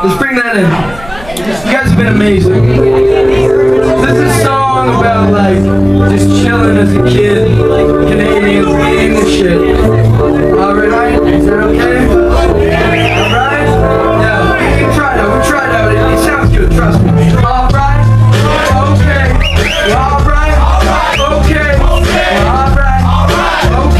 Let's bring that in. You guys have been amazing. This is a song about like just chilling as a kid, like Canadians, eating the shit.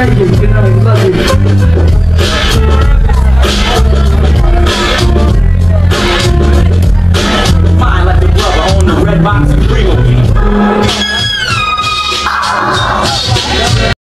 Thank you. Good night. Love you.